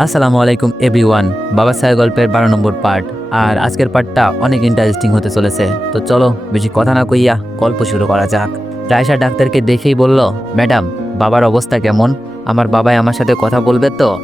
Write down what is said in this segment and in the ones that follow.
আসসালামু আলাইকুম, এভরিওয়ান। বাবা সাহেব গল্পের বারো নম্বর পার্ট। আর আজকের পার্টটা অনেক ইন্টারেস্টিং হতে চলেছে। তো চলো, বেশি কথা না কইয়া গল্প শুরু করা যাক। রায়সা ডাক্তারকে দেখেই বলল, ম্যাডাম, বাবার অবস্থা কেমন? আমার বাবাই আমার সাথে কথা বলবে তো?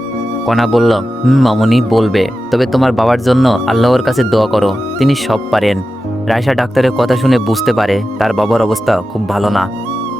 কণা বলল, হুম, মামনি বলবে। তবে তোমার বাবার জন্য আল্লাহর কাছে দোয়া করো, তিনি সব পারেন। রায়সা ডাক্তারের কথা শুনে বুঝতে পারে তার বাবার অবস্থা খুব ভালো না।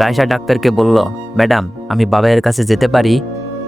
রায়সা ডাক্তারকে বলল, ম্যাডাম, আমি বাবাইয়ের কাছে যেতে পারি?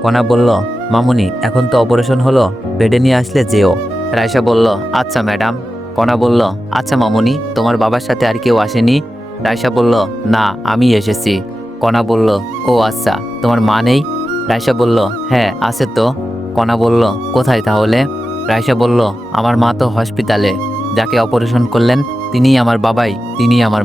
কণা বলল, মামুনি, এখন তো অপারেশন হলো, বেডে নিয়ে আসলে যেও। রায়সা বলল আচ্ছা ম্যাডাম। কণা বলল আচ্ছা মামুনি, তোমার বাবার সাথে আর কেউ আসেনি? রায়সা বলল, না, আমি এসেছি। কণা বলল, ও আচ্ছা তোমার মা নেই? রায়সা বলল হ্যাঁ আছে তো। কণা বলল, কোথায় তাহলে? রায়সা বলল, আমার মা তো হসপিটালে। যাকে অপারেশন করলেন, তিনিই আমার বাবাই, তিনিই আমার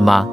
মা।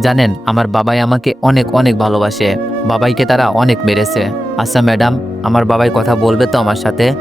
জানেন, আমার বাবাই আমাকে অনেক অনেক ভালোবাসে। বাবাইকে তারা অনেক মেরেছে। আচ্ছা ম্যাডাম আমার বাবাই কথা বলবে তো আমার সাথে?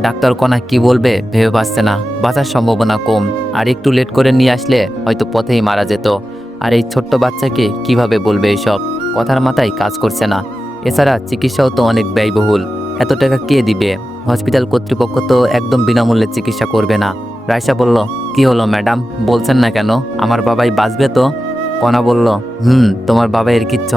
ডাক্তার কণা কি বলবে ভেবে পাচ্ছে না। বাঁচার সম্ভাবনা কম। আর একটু লেট করে নিয়ে আসলে হয়তো পথেই মারা যেত। আর এই ছোট্ট বাচ্চাকে কীভাবে বলবে এসব? কথার মাথায় কাজ করছে না। এছাড়া চিকিৎসাও তো অনেক ব্যয়বহুল। এত টাকা কে দিবে? হসপিটাল কর্তৃপক্ষ তো একদম বিনামূল্যে চিকিৎসা করবে না। রায়সা বলল, কি হলো, ম্যাডাম? বলছেন না কেন? আমার বাবাই বাঁচবে তো? কণা বলল, হুম, তোমার বাবা এর কিচ্ছু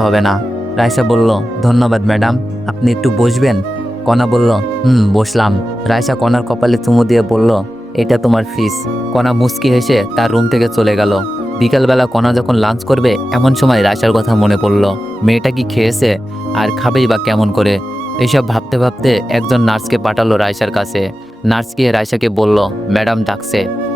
হবে না। রায়সা বলল, ধন্যবাদ, ম্যাডাম। আপনি একটু বসবেন? কণা বলল, হুম, বসলাম। রায়সা কণার কপালে চুমু দিয়ে বলল, এটা তোমার ফিস। কণা মুচকি হেসে তার রুম থেকে চলে গেল। বিকালবেলা কণা যখন লাঞ্চ করবে, এমন সময় রায়সার কথা মনে পড়ল, মেয়েটা কি খেয়েছে? আর খাবেই বা কেমন করে? এইসব ভাবতে ভাবতে একজন নার্সকে পাঠালো রায়সার কাছে। নার্স গিয়ে রায়সাকে বলল, ম্যাডাম ডাকছে।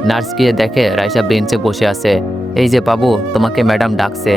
নার্স গিয়ে দেখে রায়সা বেঞ্চে বসে আছে, এই যে বাবু, তোমাকে ম্যাডাম ডাকছে।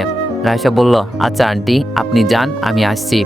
রায়সা বলল আচ্ছা আন্টি, আপনি যান, আমি আসছি।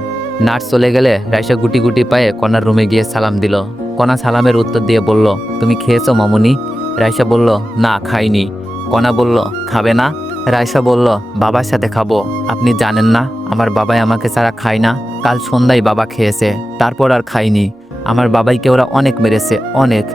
নার্স চলে গেলে রায়সা গুটি গুটি পায়ে কনার রুমে গিয়ে সালাম দিল। কণা সালামের উত্তর দিয়ে বলল, তুমি খেয়েছো, মামুনি? রায়সা বলল, না, খাইনি। কণা বলল, খাবে না? রায়সা বলল, বাবার সাথে খাব। আপনি জানেন না, আমার বাবাই আমাকে ছাড়া খায় না। কাল সন্ধ্যায় বাবা খেয়েছে, তারপর আর খাইনি। আমার বাবাইকে ওরা অনেক মেরেছে, অনেক।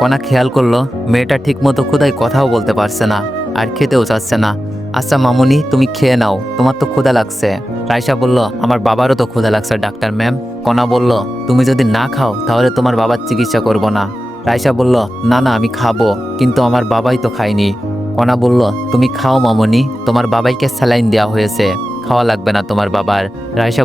কণা খেয়াল করল, মেয়েটা ঠিকমতো ক্ষুদায় কথাও বলতে পারছে না, আর খেতেও চাচ্ছে না। আচ্ছা মামুনি, তুমি খেয়ে নাও। তোমার তো ক্ষুধা লাগছে। রায়সা বলল, আমার বাবারও তো ক্ষুধা লাগছে, ডাক্তার ম্যাম। কণা বলল, তুমি যদি না খাও, তাহলে তোমার বাবার চিকিৎসা করব না। রায়সা বলল, না না, আমি খাব, কিন্তু আমার বাবাই তো খায়নি। কণা বলল, তুমি খাও মামুনি, তোমার বাবাইকে স্যালাইন দেওয়া হয়েছে, খাওয়া লাগবে না তোমার বাবার। রায়সা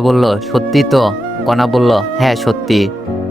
বলল, সত্যি তো? কণা বলল হ্যাঁ সত্যি।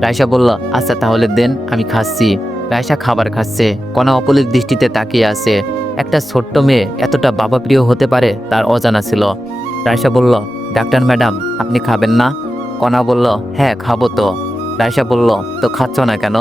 রায়সা বলল আচ্ছা তাহলে দেন, আমি খাচ্ছি। রায়সা খাবার খাচ্ছে। কণা অপলিক দৃষ্টিতে তাকিয়ে আছে। একটা ছোট্ট মেয়ে এতটা বাবা প্রিয় হতে পারে তার অজানা ছিল। রায়সা বলল, ডাক্তার ম্যাডাম, আপনি খাবেন না? কণা বলল হ্যাঁ খাব তো। রায়সা বলল, তো খাচ্ছ না কেন?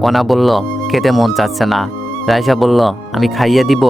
কণা বলল, খেতে মন চাচ্ছে না। রায়সা বলল, আমি খাইয়ে দিব।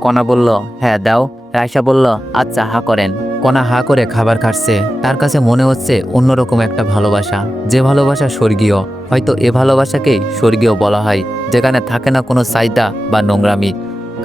কণা বলল হ্যাঁ দাও। রায়সা বলল আচ্ছা হা করেন। কণা হা করে খাবার খাচ্ছে। তার কাছে মনে হচ্ছে অন্যরকম একটা ভালোবাসা, যে ভালোবাসা স্বর্গীয়। হয়তো এ ভালোবাসাকেই স্বর্গীয় বলা হয়, যেখানে থাকে না কোনো চাইতা বা নোংরামি।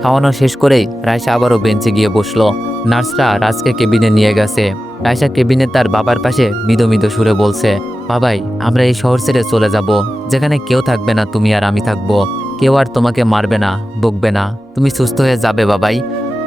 খাওয়ানো শেষ করেই রায়সা আবারও বেঞ্চে গিয়ে বসল। নার্সরা রাজকে কেবিনে নিয়ে গেছে। রায়সা কেবিনে তার বাবার পাশে মৃদু মৃদু সুরে বলছে, বাবাই, আমরা এই শহর ছেড়ে চলে যাব। যেখানে কেউ থাকবে না, তুমি আর আমি থাকব। কেউ আর তোমাকে মারবে না, বকবে না। তুমি সুস্থ হয়ে যাবে, বাবাই।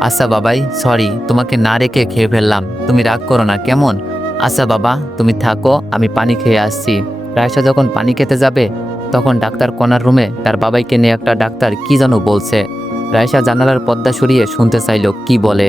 আচ্ছা বাবাই, সরি, তোমাকে না রেখে খেয়ে ফেললাম। তুমি রাগ করো না, কেমন? আচ্ছা বাবা, তুমি থাকো, আমি পানি খেয়ে আসছি। রায়সা যখন পানি খেতে যাবে, তখন ডাক্তার কনার রুমে তার বাবাইকে নিয়ে একটা ডাক্তার কি যেন বলছে। রায়সা জানালার পর্দা সরিয়ে শুনতে চাইল, কি বলে?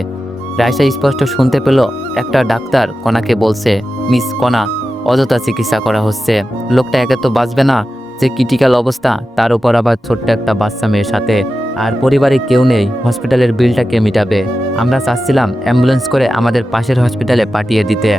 রায়সা স্পষ্ট শুনতে পেল, একটা ডাক্তার কণাকে বলছে, মিস কণা, অযথা চিকিৎসা করা হচ্ছে। লোকটা একে তো বাঁচবে না, যে ক্রিটিক্যাল অবস্থা, তার উপর আবার ছোট্ট একটা বাচ্চা মেয়ের সাথে। আর পরিবারে কেউ নেই, হসপিটালের বিলটা কে মিটাবে। আমরা চাচ্ছিলাম অ্যাম্বুলেন্স করে আমাদের পাশের হসপিটালে পাঠিয়ে দিতে।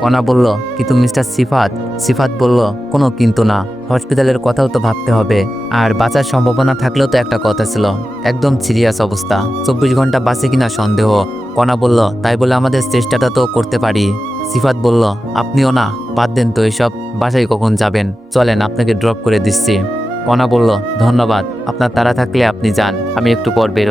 কণা বলল কিন্তু মিস্টার সিফাত? সিফাত বলল, কোনো কিন্তু না। হসপিটালের কথাও তো ভাবতে হবে। আর বাঁচার সম্ভাবনা থাকলেও তো একটা কথা ছিল। একদম সিরিয়াস অবস্থা। চব্বিশ ঘণ্টা বাঁচে কিনা সন্দেহ। কণা বলল, তাই বলে আমাদের চেষ্টাটা তো করতে পারি। সিফাত বলল, আপনিও না, বাদ দেন তো এসব। বাসায় কখন যাবেন? চলেন, আপনাকে ড্রপ করে দিচ্ছি। কণা বলল, ধন্যবাদ। আপনার তারা থাকলে আপনি যান। আমি একটু পর বের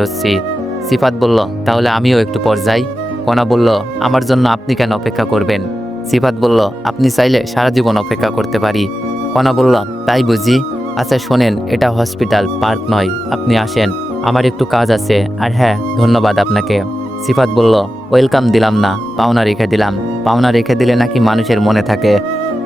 হচ্ছি। সিফাত বলল, তাহলে আমিও একটু পর যাই। কণা বলল, আমার জন্য আপনি কেন অপেক্ষা করবেন? সিফাত বলল, আপনি চাইলে সারা জীবন অপেক্ষা করতে পারি। কণা বলল, তাই বুঝি? আচ্ছা শোনেন, এটা হসপিটাল, পার্ক নয়। আপনি আসেন, আমার একটু কাজ আছে। আর হ্যাঁ ধন্যবাদ আপনাকে। সিফাত বলল, ওয়েলকাম দিলাম না, পাওনা রেখে দিলাম। পাওনা রেখে দিলে নাকি মানুষের মনে থাকে।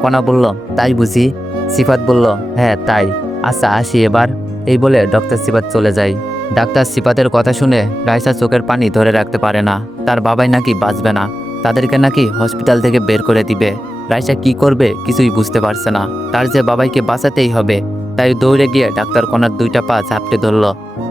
কণা বলল, তাই বুঝি? সিফাত বলল হ্যাঁ তাই। আচ্ছা আসি এবার। এই বলে ডক্টর সিফাত চলে যায়। ডাক্তার সিফাতের কথা শুনে রাইসা চোখের পানি ধরে রাখতে পারে না। তার বাবাই নাকি বাঁচবে না। তাদেরকে নাকি হসপিটাল থেকে বের করে দিবে। রাইসা কি করবে কিছুই বুঝতে পারছে না। তার যে বাবাইকে বাঁচাতেই হবে, তাই দৌড়ে গিয়ে ডাক্তার কণার দুইটা পা ঝাপটে ধরল।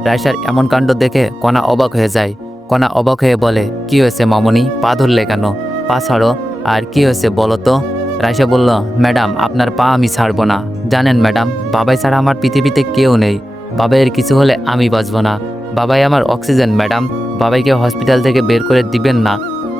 রাইসার এমন কাণ্ড দেখে কণা অবাক হয়ে যায়। কণা অবাক হয়ে বলে, কি হয়েছে মামনি? পা ধরলে কেন? পা ছাড়ো। আর কি হয়েছে বলো তো? রাইসা বলল, ম্যাডাম, আপনার পা আমি ছাড়বো না। জানেন ম্যাডাম, বাবাই ছাড়া আমার পৃথিবীতে কেউ নেই। বাবাইয়ের কিছু হলে আমি বাঁচব না। বাবাই আমার অক্সিজেন, ম্যাডাম। বাবাইকে হসপিটাল থেকে বের করে দিবেন না।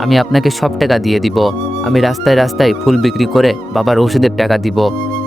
আমি আপনাকে সব টাকা দিয়ে দিব। আমি রাস্তায় রাস্তায় ফুল বিক্রি করে বাবার ওষুধের টাকা দিব।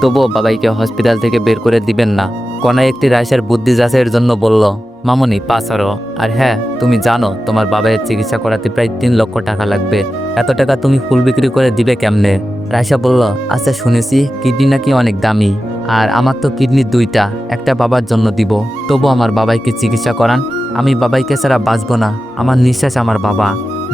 তবুও বাবাইকে হসপিটাল থেকে বের করে দিবেন না। কণা একটি রাইসার বুদ্ধি যাচাইয়ের জন্য বলল, মামনি পাসারো আর হ্যাঁ তুমি জানো, তোমার বাবাইয়ের চিকিৎসা করাতে প্রায় তিন লক্ষ টাকা লাগবে। এত টাকা তুমি ফুল বিক্রি করে দিবে কেমনে? রাইসা বলল আচ্ছা শুনেছি, কিডনি নাকি অনেক দামি। আর আমার তো কিডনি দুইটা, একটা বাবার জন্য দিব। তবু আমার বাবাইকে চিকিৎসা করান। আমি বাবাইকে ছাড়া বাঁচবো না। আমার নিঃশ্বাস আমার বাবা।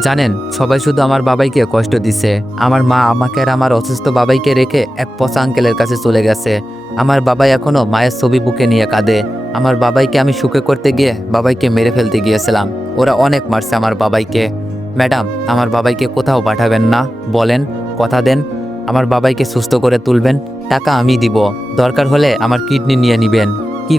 জানেন, সবাই শুধু আমার বাবাইকে কষ্ট দিছে। আমার মা আমাকে আর আমার অসুস্থ বাবাইকে রেখে এক পচা আঙ্কেলের কাছে চলে গেছে। আমার বাবাই এখনও মায়ের ছবি বুকে নিয়ে কাঁদে। আমার বাবাইকে আমি সুখে করতে গিয়ে বাবাইকে মেরে ফেলতে গিয়েছিলাম। ওরা অনেক মারছে আমার বাবাইকে। ম্যাডাম, আমার বাবাইকে কোথাও পাঠাবেন না, বলেন, কথা দেন। আমার বাবাইকে সুস্থ করে তুলবেন, টাকা আমি দিব। দরকার হলে আমার কিডনি নিয়ে নিবেন। কি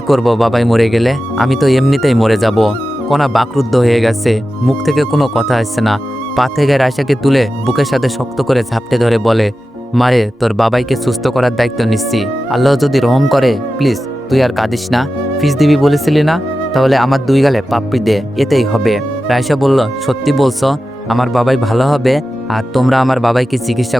করব, বাবাই মরে গেলে? আমি তো এমনিতেই মরে যাব। কোনা বাকরুদ্ধ হয়ে গেছে। মুখ থেকে কোনো কথা আসছে না। পা থেকে রায়সাকে তুলে বুকের সাথে শক্ত করে ঝাপটে ধরে বলে, মারে, তোর বাবাইকে সুস্থ করার দায়িত্ব নিচ্ছি। আল্লাহ যদি রহম করে, প্লিজ, তুই আর কাঁদিস না। ফিস দিবি বলেছিলি না? তাহলে আমার দুই গালে পাপ্পি দে, এতেই হবে। রায়সা বলল, সত্যি বলছো, আমার বাবাই ভালো হবে আর তোমরা আমার বাবাইকে চিকিৎসা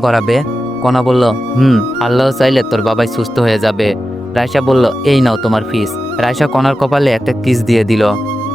করাবে? কণা বলল, হুম, আল্লাহ চাইলে তোর বাবাই সুস্থ হয়ে যাবে। রায়সা বলল, এই নাও তোমার ফিস। রায়সা কণার কপালে একটা কিস দিয়ে দিল।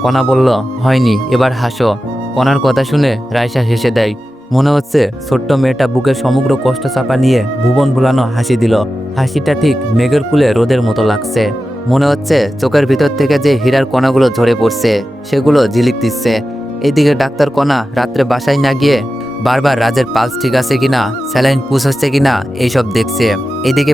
কণা বলল, হয়নি, এবার হাসো। কণার কথা শুনে রায়সা হেসে দেয়। মনে হচ্ছে ছোট্ট মেয়েটা বুকের সমগ্র কষ্ট চাপা নিয়ে ভুবন ভুলানো হাসি দিল। হাসিটা ঠিক মেঘের কুলে রোদের মতো লাগছে। মনে হচ্ছে চোখের ভিতর থেকে যে হীরার কণাগুলো ঝরে পড়ছে, সেগুলো ঝিলিক দিচ্ছে। এদিকে ডাক্তার কণা রাত্রে বাসায় না গিয়ে বারবার রাজের পালস ঠিক আছে কিনা, স্যালাইন পুষ হচ্ছে কিনা, এইসব দেখছে। এদিকে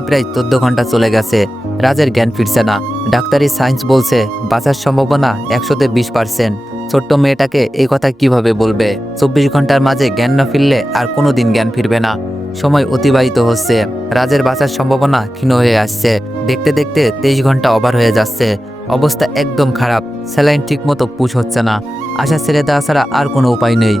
প্রায় চোদ্দ ঘণ্টা চলে গেছে, রাজের জ্ঞান ফিরছে না। ডাক্তারি সায়েন্স বলছে, বাঁচার সম্ভাবনা একশোতে বিশ পার্সেন্ট। ছোট্ট মেয়েটাকে এই কথা কীভাবে বলবে? চব্বিশ ঘণ্টার মাঝে জ্ঞান না ফিরলে আর কোনো দিন জ্ঞান ফিরবে না। সময় অতিবাহিত হচ্ছে। রাজের বাঁচার সম্ভাবনা ক্ষীণ হয়ে আসছে। দেখতে দেখতে তেইশ ঘণ্টা ওভার হয়ে যাচ্ছে। অবস্থা একদম খারাপ। স্যালাইন ঠিকমতো পুষ হচ্ছে না। আশা ছেড়ে দেওয়া ছাড়া আর কোনো উপায় নেই।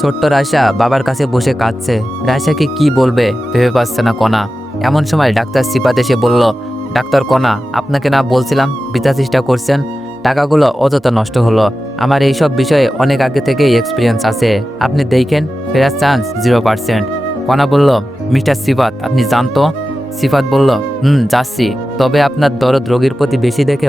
ছোট্ট রায়সা বাবার কাছে বসে কাঁদছে। রায়সাকে কি বলবে ভেবে পাচ্ছে না কণা এমন সময় ডাক্তার সিপাত এসে বলল, ডাক্তার কণা আপনাকে না বলছিলাম বিচার চেষ্টা করছেন? টাকাগুলো অযথা নষ্ট হলো। আমার এইসব বিষয়ে অনেক আগে থেকেই এক্সপিরিয়েন্স আছে। আপনি দেখেন, ফেরার চান্স জিরো পার্সেন্ট কণা বলল, মিস্টার সিফাত আপনি জানতো? সিফাত বলল, হুম, যাচ্ছি। তবে আপনার দরদ রোগীর প্রতি বেশি দেখে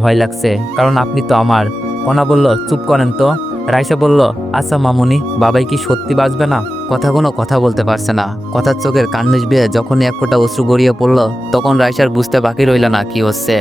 ভয় লাগছে, কারণ আপনি তো আমার। কণা বলল, চুপ করেন তো। রাইসা বলল আচ্ছা মামুনি, বাবাই কি সত্যি বাঁচবে না? কথা কোনো কথা বলতে পারছে না। কথার চোখের কান্নিস বেয়ে যখনই এক ফোঁটা অশ্রু গড়িয়ে পড়ল, তখন রাইসার বুঝতে বাকি রইল না কি হচ্ছে।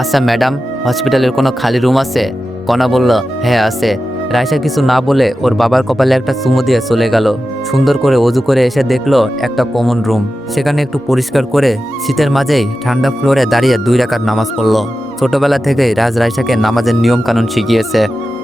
আচ্ছা ম্যাডাম, হসপিটালের কোনো খালি রুম আছে? কণা বলল হ্যাঁ আছে। রাইসা কিছু না বলে ওর বাবার কপালে একটা চুমু দিয়ে চলে গেল। সুন্দর করে অজু করে এসে দেখল একটা কমন রুম। সেখানে একটু পরিষ্কার করে শীতের মাঝেই ঠান্ডা ফ্লোরে দাঁড়িয়ে দুই রাকাত নামাজ পড়ল। ছোটবেলা থেকেই রাজ রাইসাকে নামাজের নিয়ম কানুন শিখিয়েছে।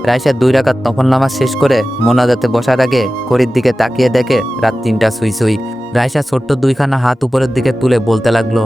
রাইসা দুই রাকাত তখন নামাজ শেষ করে মোনাজাতে বসার আগে ঘড়ির দিকে তাকিয়ে দেখে রাত তিনটা সুই সুই। রাইসা ছোট্ট দুইখানা হাত উপরের দিকে তুলে বলতে লাগল,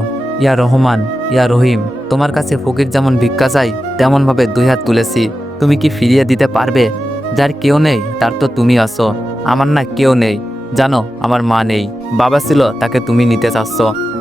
ইয়া রহমান, ইয়া রহিম, তোমার কাছে ফকির যেমন ভিক্ষা চাই, তেমনভাবে দুই হাত তুলেছি। তুমি কি ফিরিয়ে দিতে পারবে? যার কেউ নেই, তার তো তুমি আসো আমার না কেউ নেই। জানো, আমার মা নেই। বাবা ছিল, তাকে তুমি নিতে চাচ্ছ।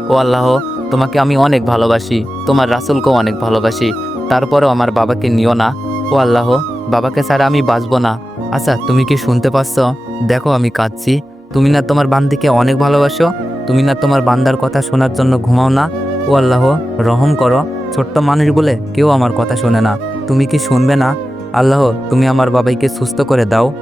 ও আল্লাহ, তোমাকে আমি অনেক ভালোবাসি। তোমার রাসুলকেও অনেক ভালোবাসি। তারপরেও আমার বাবাকে নিও না। ও আল্লাহ, বাবাকে ছাড়া আমি বাঁচবো না। আচ্ছা তুমি কি শুনতে পাচ্ছ? দেখো, আমি কাঁদছি। তুমি না তোমার বান্দিকে অনেক ভালোবাসো? তুমি না তোমার বান্দার কথা শোনার জন্য ঘুমাও না? ও আল্লাহ, রহম করো। ছোট্ট মানুষ বলে কেউ আমার কথা শোনে না। তুমি কি শুনবে না? আল্লাহ, তুমি আমার বাবাইকে সুস্থ করে দাও।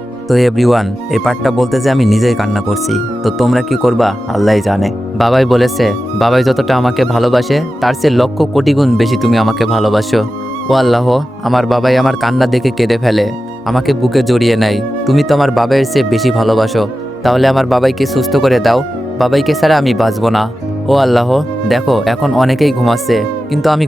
তো এভরিওয়ান এই পার্টটা বলতে যে আমি নিজেই কান্না করছি। তো তোমরা কি করবা? আল্লাহ জানে। বাবাই বলেছে, বাবাই যতটা আমাকে ভালোবাসে, তার চেয়ে লক্ষ কোটি গুণ বেশি তুমি আমাকে ভালোবাসো। ও আল্লাহ, আমার বাবাই আমার কান্না দেখে কেঁদে ফেলে। আমাকে বুকে জড়িয়ে নেয়। তুমি তো আমার বাবাইয়ের চেয়ে বেশি ভালোবাসো। তাহলে আমার বাবাইকে সুস্থ করে দাও। বাবাইকে ছাড়া আমি বাঁচবো না। ও আল্লাহ, দেখো, এখন অনেকেই ঘুমাচ্ছে, কিন্তু আমি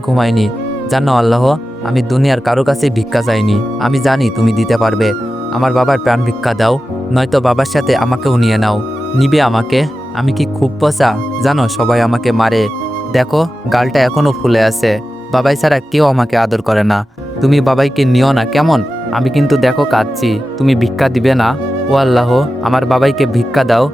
ঘুমাইনি। জানো আল্লাহ আমি দুনিয়ার কারও কাছে ভিক্ষা চাইনি। আমি জানি তুমি দিতে পারবে। আমার বাবার প্রাণ ভিক্ষা দাও, নয়তো বাবার সাথে আমাকেও নিয়ে নাও। নিবে আমাকে? আমি কি খুব পচা? জানো, সবাই আমাকে মারে। দেখো, গালটা এখনও ফুলে আছে। বাবাই ছাড়া কেউ আমাকে আদর করে না। তুমি বাবাইকে নিও না, কেমন? আমি কিন্তু দেখো কাঁদছি। তুমি ভিক্ষা দিবে না? ও আল্লাহ, আমার বাবাইকে ভিক্ষা দাও।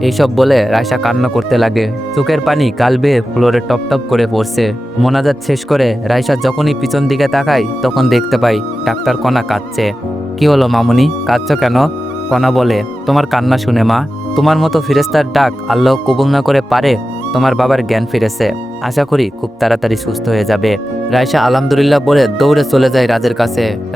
এইসব বলে রায়সা কান্না করতে লাগে। চোখের পানি কাল বেয়ে ফ্লোরে টপ টপ করে পড়ছে। মোনাজাত শেষ করে রায়সা যখনই পিছন দিকে তাকায়, তখন দেখতে পাই ডাক্তার কণা কাঁদছে। কি হলো মামুনি? কাঁদছ কেন? কণা বলে, তোমার কান্না শুনে মা। তোমার মতো ফিরেস্তার ডাক আল্লাহ কবুল না করে পারে। তোমার বাবার জ্ঞান ফিরেছে। আশা করি খুব তাড়াতাড়ি সুস্থ হয়ে যাবে। রায়সা আলহামদুলিল্লাহ বলে দৌড়ে চলে যায় রাজের কাছে।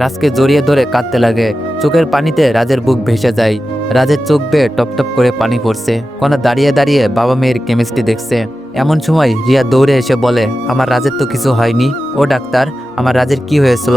রাজকে জড়িয়ে ধরে কাঁদতে লাগে। চোখের পানিতে রাজের বুক ভেসে যায়। রাজের চোখ বেয়ে টপ টপ করে পানি পড়ছে। কণা দাঁড়িয়ে দাঁড়িয়ে বাবা মেয়ের কেমিস্ট্রি দেখছে। এমন সময় রিয়া দৌড়ে এসে বলে, আমার রাজের তো কিছু হয়নি। ও ডাক্তার, আমার রাজের কি হয়েছিল?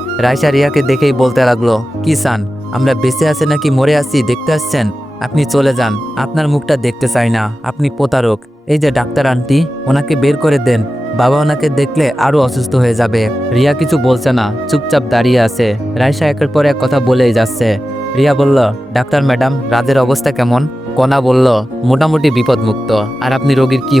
রায়সা রিয়াকে দেখেই বলতে লাগল, কি সান, আমরা বেঁচে আছে নাকি মরে আছি, দেখতে আসছেন? আপনি চলে যান। আপনার মুখটা দেখতে চাই না। আপনি প্রতারক। এই যে ডাক্তার আন্টি, ওনাকে বের করে দেন। বাবা ওনাকে দেখলে আরও অসুস্থ হয়ে যাবে। রিয়া কিছু বলছে না, চুপচাপ দাঁড়িয়ে আছে। রায়সা একের পর এক কথা বলেই যাচ্ছে। রিয়া বলল, ডাক্তার ম্যাডাম, রাজের অবস্থা কেমন? কণা বলল, মোটামুটি বিপদমুক্ত। আর আপনি রোগীর কি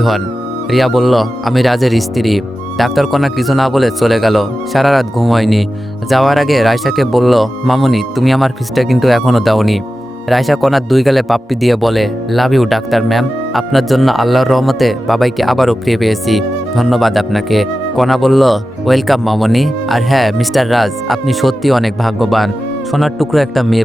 হন? রিয়া বলল, আমি রাজের স্ত্রী। ডাক্তার কণা কিছু না বলে চলে গেল। সারা রাত ঘুম হয়নি। যাওয়ার আগে রায়সাকে বলল, মামুনি, তুমি আমার ফিসটা কিন্তু এখনও দাওনি। রায়সা কণার দুই গালে পাপ্পি দিয়ে বলে লাভ ইউ ডাক্তার ম্যাম। আপনার জন্য আল্লাহর রহমতে বাবাইকে আবারও ফিরে পেয়েছি। ধন্যবাদ আপনাকে। কণা বলল ওয়েলকাম মামনি। আর হ্যাঁ মিস্টার রাজ, আপনি সত্যি অনেক ভাগ্যবান। সোনার টুকরো একটা মেয়ে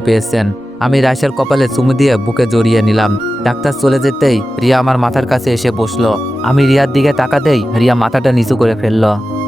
পেয়েছেন। আমি রায়সার কপালে চুমু দিয়ে বুকে জড়িয়ে নিলাম। ডাক্তার চলে যেতেই রিয়া আমার মাথার কাছে এসে বসল। আমি রিয়ার দিকে তাকাতেই রিয়া মাথাটা নিচু করে ফেলল।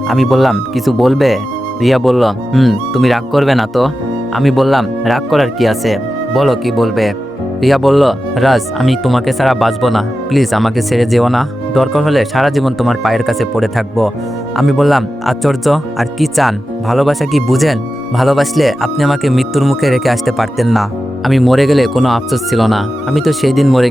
আমি বললাম, কিছু বলবে? রিয়া বলল, হুম, তুমি রাগ করবে না তো? আমি বললাম, রাগ করার কি আছে? বলো কি বলবে? রিয়া বলল, রাজ, আমি তোমাকে ছাড়া বাঁচবো না। প্লিজ, আমাকে ছেড়ে যেও না। দরকার হলে সারা জীবন তোমার পায়ের কাছে পড়ে থাকব। আমি বললাম, আশ্চর্য, আর কি চান? ভালোবাসা কি বুঝেন? ভালোবাসলে আপনি আমাকে মৃত্যুর মুখে রেখে আসতে পারতেন না। আমি মরে গেলে কোনো আফসোস ছিল না। আমি তো সেই দিন মরে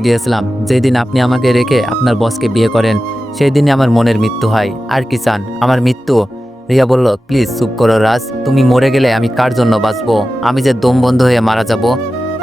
গিয়েছিলাম। যেই দিন আপনি আমাকে রেখে আপনার বসকে বিয়ে করেন সেই দিনে আমার মনের মৃত্যু হয়। আর কি চান? আমার মৃত্যু? রিয়া বলল, প্লিজ, চুপ করো রাজ। তুমি মরে গেলে আমি কার জন্য বাঁচবো? আমি যে দম বন্ধ হয়ে মারা যাব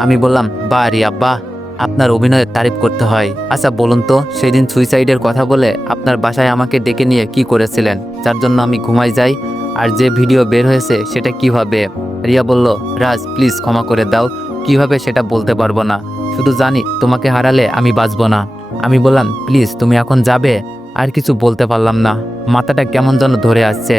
আমি বললাম বা রিয়া বাহ আপনার অভিনয়ের তারিফ করতে হয়। আচ্ছা বলুন তো, সেদিন সুইসাইডের কথা বলে আপনার বাসায় আমাকে ডেকে নিয়ে কি করেছিলেন? যার জন্য আমি ঘুমাই যাই, আর যে ভিডিও বের হয়েছে সেটা কীভাবে? রিয়া বলল, রাজ, প্লিজ ক্ষমা করে দাও, কীভাবে সেটা বলতে পারব না। শুধু জানি, তোমাকে হারালে আমি বাঁচবো না। আমি বললাম, প্লিজ, তুমি এখন যাবে? আর কিছু বলতে পারলাম না। মাথাটা কেমন যেন ধরে আসছে।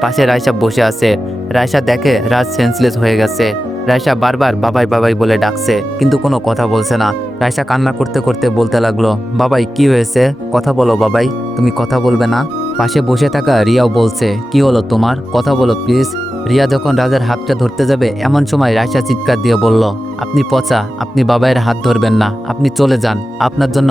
পাশে রায়সা বসে আছে। রায়সা দেখে রাজ সেন্সলেস হয়ে গেছে। রায়সা বারবার বাবাই বাবাই বলে ডাকছে, কিন্তু কোনো কথা বলছে না। রায়সা কান্না করতে করতে বলতে লাগল, বাবাই, কি হয়েছে? কথা বলো বাবাই, তুমি কথা বলবে না? পাশে বসে থাকা রিয়াও বলছে, কি হলো তোমার? কথা বলো প্লিজ রিয়া যখন রাজার হাতটা ধরতে যাবে, এমন সময় রায়সা চিৎকার দিয়ে বলল, আপনি পচা, আপনি বাবাইয়ের হাত ধরবেন না, আপনি চলে যান। আপনার জন্য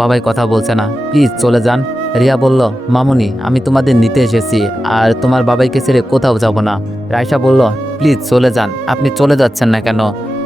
বাবাই কথা বলছে না। প্লিজ চলে যান। রিয়া বলল, মামুনি, আমি তোমাদের নিতে এসেছি, আর তোমার বাবাইকে ছেড়ে কোথাও যাব না। রায়সা বলল, প্লিজ চলে যান, আপনি চলে যাচ্ছেন না কেন?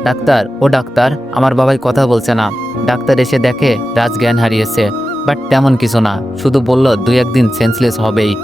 ডাক্তার, ও ডাক্তার, আমার বাবাই কথা বলছে না। ডাক্তার এসে দেখে রাজ জ্ঞান হারিয়েছে, বাট তেমন কিছু না, শুধু বলল, দুই একদিন সেন্সলেস হবেই।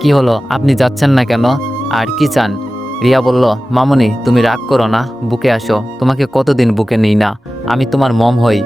কি হলো, আপনি যাচ্ছেন না কেন? আর কি চান? রিয়া বলল, মামনি, তুমি রাগ করো না, বুকে আসো, তোমাকে কতদিন বুকে নিই না, আমি তোমার মম হই।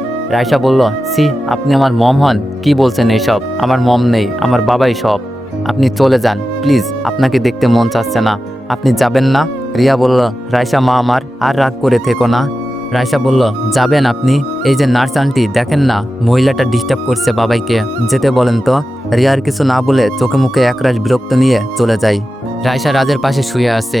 রায়সা বলল সি আপনি আমার মম হন। কি বলছেন এইসব? আমার মম নেই, আমার বাবাই সব। আপনি চলে যান, প্লিজ, আপনাকে দেখতে মন চাচ্ছে না। আপনি যাবেন না? রিয়া বলল রায়সা মা আমার, আর রাগ করে থেকো না। রায়সা বলল, যাবেন আপনি? এই যে নার্স আন্টি, দেখেন না, মহিলাটা ডিস্টার্ব করছে বাবাইকে। যেতে বলেন তো? রিয়ার কিছু না বলে চোখে মুখে একরাশ বিরক্ত নিয়ে চলে যায়। রায়সা রাজের পাশে শুয়ে আছে,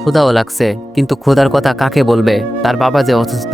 ক্ষুধাও লাগছে, কিন্তু ক্ষুধার কথা কাকে বলবে? তার বাবা যে অসুস্থ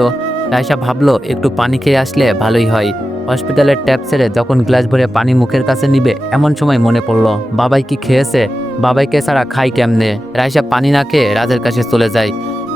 রায়সা ভাবলো একটু পানি খেয়ে আসলে ভালোই হয়। হসপিটালের ট্যাপ ছেড়ে যখন গ্লাস ভরে পানি মুখের কাছে নিবে, এমন সময় মনে পড়ল, বাবাই কি খেয়েছে? বাবাইকে ছাড়া খাই কেমনে? রায়সা পানি না খেয়ে রাজের কাছে চলে যায়।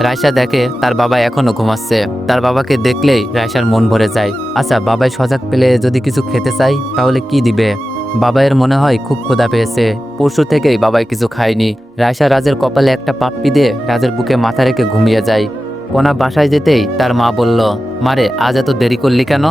রায়সা দেখে তার বাবা এখনও ঘুমাচ্ছে। তার বাবাকে দেখলেই রায়সার মন ভরে যায়। আচ্ছা বাবাই সজাগ পেলে যদি কিছু খেতে চাই, তাহলে কি দিবে? বাবাইয়ের মনে হয় খুব ক্ষুধা পেয়েছে। পরশু থেকেই বাবাই কিছু খায়নি। রায়সা রাজের কপালে একটা পাপ্পি দিয়ে রাজের বুকে মাথা রেখে ঘুমিয়ে যায়। কোনা বাসায় যেতেই তার মা বলল, মারে, আজ এত দেরি করলি কেন?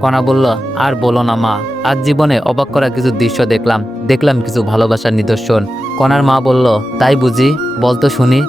কণা বলল, আর বলো না মা, আজ জীবনে অবাক করা কিছু দৃশ্য দেখলাম দেখলাম কিছু ভালোবাসার নিদর্শন। কণার মা বলল, তাই বুঝি বলতো শুনি।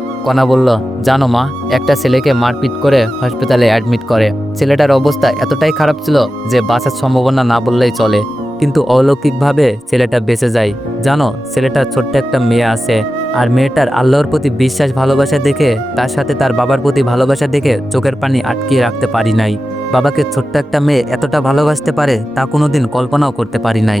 কণা বলল, জানো মা, একটা ছেলেকে মারপিট করে হসপিটালে অ্যাডমিট করে। ছেলেটার অবস্থা এতটাই খারাপ ছিল যে বাঁচার সম্ভাবনা না বললেই চলে। কিন্তু অলৌকিকভাবে ছেলেটা বেঁচে যায়। জানো, ছেলেটার ছোট্ট একটা মেয়ে আছে, আর মেয়েটার আল্লাহর প্রতি বিশ্বাস, ভালোবাসা দেখে তার সাথে তার বাবার প্রতি ভালোবাসা দেখে চোখের পানি আটকিয়ে রাখতে পারি নাই। বাবাকে ছোট্ট একটা মেয়ে এতটা ভালোবাসতে পারে তা কোনোদিন কল্পনাও করতে পারি নাই।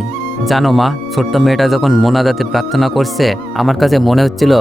জানো মা, ছোট্ট মেয়েটা যখন মোনাজাতে প্রার্থনা করছে, আমার কাছে মনে হচ্ছিল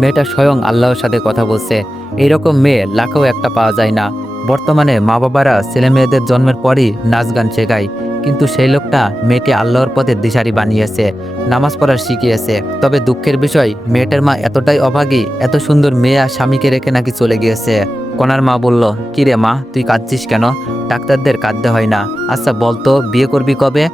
মেয়েটা স্বয়ং আল্লাহর সাথে কথা বলছে। এইরকম মেয়ে লাখেও একটা পাওয়া যায় না। বর্তমানে মা বাবারা ছেলে মেয়েদের জন্মের পরই নাচ গান শেখায়। কিন্তু সেই লোকটা মেয়েকে আল্লাহর পথে দিশারি বানিয়েছে, নামাজ পড়া শিখিয়েছে। তবে দুঃখের বিষয়, মেয়েটার মা এতটাই অভাগী, এত সুন্দর মেয়ে আর স্বামীকে রেখে নাকি চলে গিয়েছে। কনার মা বলল, কি রে মা, তুই কাঁদছিস কেন? ডাক্তারদের কাঁদতে হয় না। আচ্ছা বলতো বিয়ে করবি কবে?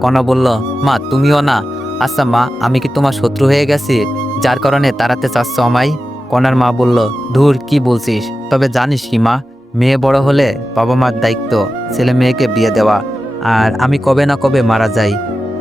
কণা বলল, মা, তুমিও না। আচ্ছা মা, আমি কি তোমার শত্রু হয়ে গেছি? যার কারণে তাড়াতে চাচ্ছ আমায়? কনার মা বলল, ধুর, কি বলছিস? তবে জানিস কি মা, মেয়ে বড় হলে বাবা মার দায়িত্ব, ছেলে মেয়েকে বিয়ে দেওয়া। আর আমি কবে না কবে মারা যাই,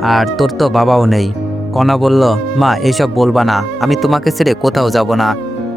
আর তোর তো বাবাও নেই। কণা বলল, মা এইসব বলবা না, আমি তোমাকে ছেড়ে কোথাও যাব না।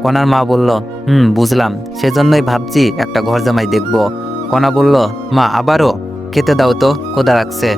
কণার মা বলল, হুম, বুঝলাম, সেজন্যই ভাবছি একটা ঘর জামাই দেখব। কণা বলল, মা, আবারও? খেতে দাও তো কোদা রাখছে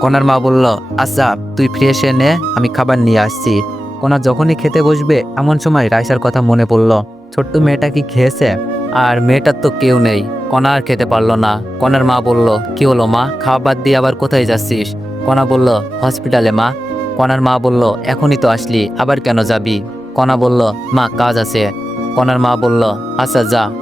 কণার মা বলল আচ্ছা তুই ফ্রেশ এনে আমি খাবার নিয়ে আসছি। কণা যখনই খেতে বসবে, এমন সময় রাইসার কথা মনে পড়ল। ছোট্ট মেয়েটা কি খেয়েছে? আর মেয়েটার তো কেউ নেই। কণা আর খেতে পারল না। কণার মা বলল, কি হলো মা? খাওয়া বাদ দিয়ে আবার কোথায় যাচ্ছিস? কণা বলল, হসপিটালে মা। কণার মা বলল, এখনই তো আসলি, আবার কেন যাবি? কণা বলল, মা, কাজ আছে। কণার মা বলল আচ্ছা যা,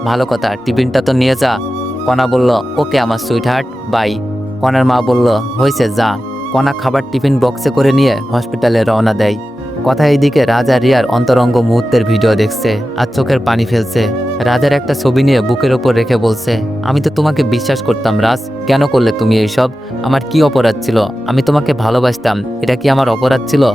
ভালো কথা, টিফিনটা তো নিয়ে যা। কণা বলল, ওকে আমার সুইট হার্ট বাই। কণার মা বলল, হয়েছে, যা। কণা খাবার টিফিন বক্সে করে নিয়ে হসপিটালে রওনা দেয়। কথা এইদিকে রাজা রিয়ার অন্তরঙ্গ মুহূর্তের ভিডিও দেখছে আর চোখের পানি ফেলছে। রাজার একটা ছবি নিয়ে বুকের ওপর রেখে বলছে, আমি তো তোমাকে বিশ্বাস করতাম, রাজ। কেন করলে তুমি এইসব? আমার কি অপরাধ ছিল? আমি তোমাকে ভালোবাসতাম। এটা কি আমার অপরাধ ছিল?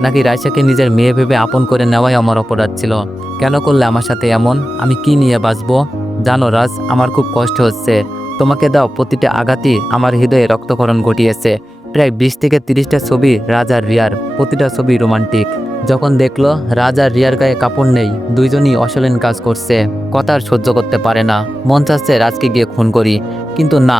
নাকি রাইসাকে নিজের মেয়ে ভেবে আপন করে নেওয়াই আমার অপরাধ ছিল? কেন করলে আমার সাথে এমন? আমি কি নিয়ে বাঁচবো? জানো, রাজ, আমার খুব কষ্ট হচ্ছে। তোমাকে দাও, প্রতিটা আঘাতই আমার হৃদয়ে রক্তকরণ ঘটিয়েছে। প্রায় বিশ থেকে তিরিশটা ছবি রাজার রিয়ার, প্রতিটা ছবি রোমান্টিক। যখন দেখল রাজার রিয়ার গায়ে কাপড় নেই, দুইজনই অশালীন কাজ করছে কথা আর সহ্য করতে পারে না। মন চাচ্ছে রাজকে গিয়ে খুন করি, কিন্তু না,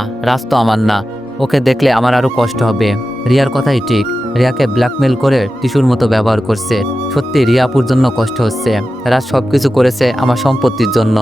রাজ তো আমার না, ওকে দেখলে আমার আরও কষ্ট হবে। রিয়ার কথাই ঠিক, রিয়াকে ব্ল্যাকমেল করে টিস্যুর মতো ব্যবহার করছে। সত্যি রিয়াপুর জন্য কষ্ট হচ্ছে। রাজ সব কিছু করেছে আমার সম্পত্তির জন্য।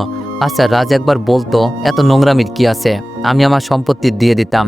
আচ্ছা রাজ একবার বলতো, এত নোংরামির কি আছে? আমি আমার সম্পত্তি দিয়ে দিতাম।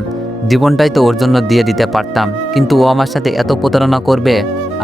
জীবনটাই তো ওর জন্য দিয়ে দিতে পারতাম। কিন্তু ও আমার সাথে এত প্রতারণা করবে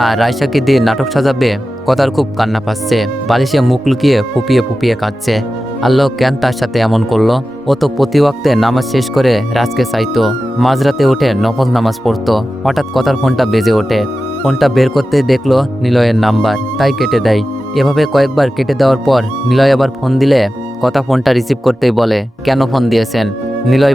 আর রায়সাকে দিয়ে নাটক সাজাবে, কথার খুব কান্না পাচ্ছে। বালিশে মুখ লুকিয়ে ফুপিয়ে ফুপিয়ে কাঁদছে। আল্লাহ কেন তার সাথে এমন করল? ও তো প্রতি ওয়াক্তে নামাজ শেষ করে রাজকে চাইতো। মাঝরাতে উঠে নফল নামাজ পড়তো। হঠাৎ কথার ফোনটা বেজে ওঠে। ফোনটা বের করতে দেখল নিলয়ের নাম্বার, তাই কেটে দেয়। এভাবে কয়েকবার কেটে দেওয়ার পর নিলয় আবার ফোন দিলে, কথা ফোনটা রিসিভ করতেই বলে, কেন ফোন দিয়েছেন? নিলয়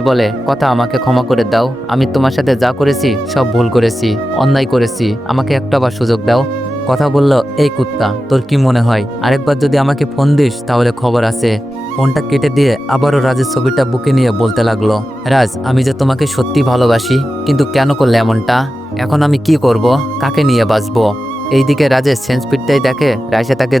বলে, কথা আমাকে ক্ষমা করে দাও। আমি তোমার সাথে যা করেছি, সব ভুল করেছি, অন্যায় করেছি। আমাকে একটা আবার সুযোগ দাও। কথা বলল, এই কুত্তা, তোর কি মনে হয়? আরেকবার যদি আমাকে ফোন দিস, তাহলে খবর আছে। ফোনটা কেটে দিয়ে আবারও রাজের ছবিটা বুকে নিয়ে বলতে লাগল, রাজ, আমি যে তোমাকে সত্যি ভালোবাসি, কিন্তু কেন করলে এমনটা? এখন আমি কি করব? কাকে নিয়ে বাঁচবো? এইদিকে রাজের সেন্স ফিরতেই দেখে রাইসা তাকে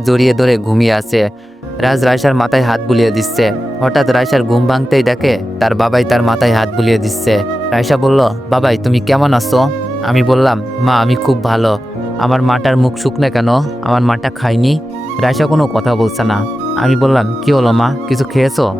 জড়িয়ে ধরে ঘুমিয়ে আছে। রাজ রায়সার মাথায় হাত বুলিয়ে দিচ্ছে। হঠাৎ রায়সার ঘুম ভাঙতেই দেখে তার বাবাই তার মাথায় হাত বুলিয়ে দিচ্ছে। রায়সা বলল, বাবাই, তুমি কেমন আছো? আমি বললাম, মা, আমি খুব ভালো। আমার মাটার মুখ শুকনে কেন? আমার মাটা খায়নি? রায়সা কোনো কথা বলছে না। আমি বললাম, কি হলো মা? কিছু খেয়েছো?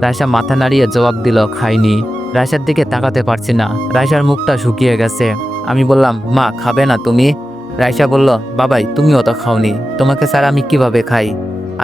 রাইসা মাথা নাড়িয়ে জবাব দিল, খাইনি। রায়সার দিকে তাকাতে পারছি না। রায়সার মুখটা শুকিয়ে গেছে। আমি বললাম, মা, খাবে না তুমি? রায়সা বলল, বাবাই, তুমিও তো খাওনি। তোমাকে স্যার আমি কীভাবে খাই?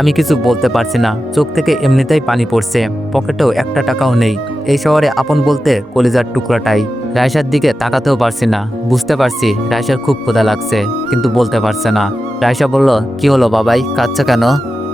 আমি কিছু বলতে পারছি না। চোখ থেকে এমনিতেই পানি পড়ছে। পকেটেও একটা টাকাও নেই। এই শহরে আপন বলতে কলিজার টুকরাটাই। রাইসার দিকে তাকাতেও পারছি না। বুঝতে পারছি রাইসার খুব ক্ষুধা লাগছে, কিন্তু বলতে পারছে না। রাইসা বলল, কি হলো বাবাই? কাঁদছো কেন?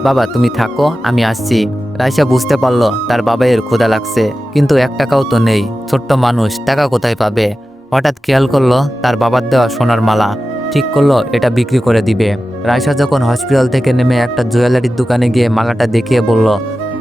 বাবা, তুমি থাকো, আমি আসছি। রাইসা বুঝতে পারল তার বাবাইয়ের ক্ষুধা লাগছে, কিন্তু এক টাকাও তো নেই। ছোট্ট মানুষ, টাকা কোথায় পাবে? হঠাৎ খেয়াল করল তার বাবার দেওয়া সোনার মালা। ঠিক করল, এটা বিক্রি করে দিবে। রাইসা যখন হসপিটাল থেকে নেমে একটা জুয়েলারির দোকানে গিয়ে মালাটা দেখিয়ে বলল,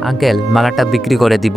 আঙ্কেল, মালাটা বিক্রি করে দিব।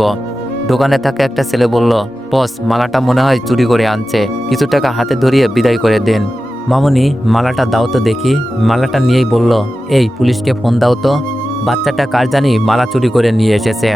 দোকানে থাকা একটা ছেলে বলল, বস, মালাটা মনে হয় চুরি করে আনছে, কিছু টাকা হাতে ধরিয়ে বিদায় করে দেন। মামনি মালাটা দাও তো দেখি, মালাটা নিয়েই বলল, এই পুলিশকে ফোন দাও তো, বাচ্চাটা কার জানি মালা চুরি করে নিয়ে এসেছে।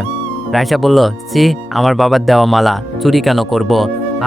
রাইসা বলল সি আমার বাবার দেওয়া মালা, চুরি কেন করব।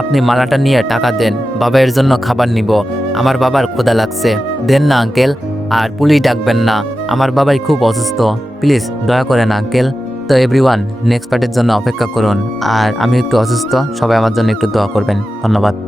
আপনি মালাটা নিয়ে টাকা দেন বাবার জন্য খাবার নিব, আমার বাবার ক্ষুধা লাগছে। দেন না, আঙ্কেল আর পুলিশ ডাকবেন না। আমার বাবাই খুব অসুস্থ। প্লিজ দয়া করেন আঙ্কেল। তো এভরিওয়ান, নেক্সট পার্টের জন্য অপেক্ষা করুন। আর আমি একটু অসুস্থ, সবাই আমার জন্য একটু দোয়া করবেন। ধন্যবাদ।